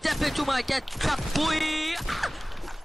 step into my death trap, boy. Ah!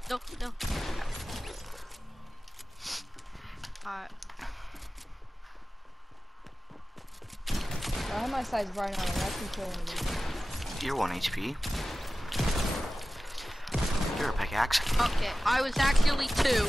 No, no. Alright. I have my size right on. I'm actually killing me. You're 1 HP. You're a pickaxe. Okay, I was actually two.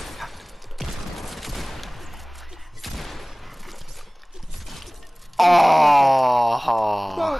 Oh, Bro, a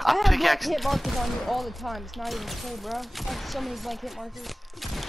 I have blank pickaxe. hit markers on you all the time. It's not even cool, bro. I have so many blank hit markers.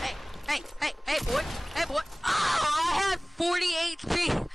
Hey, hey, hey, hey, boy, hey, boy. Oh, I had 40 HP.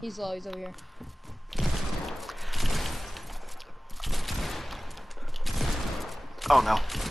He's low. He's over here. Oh no.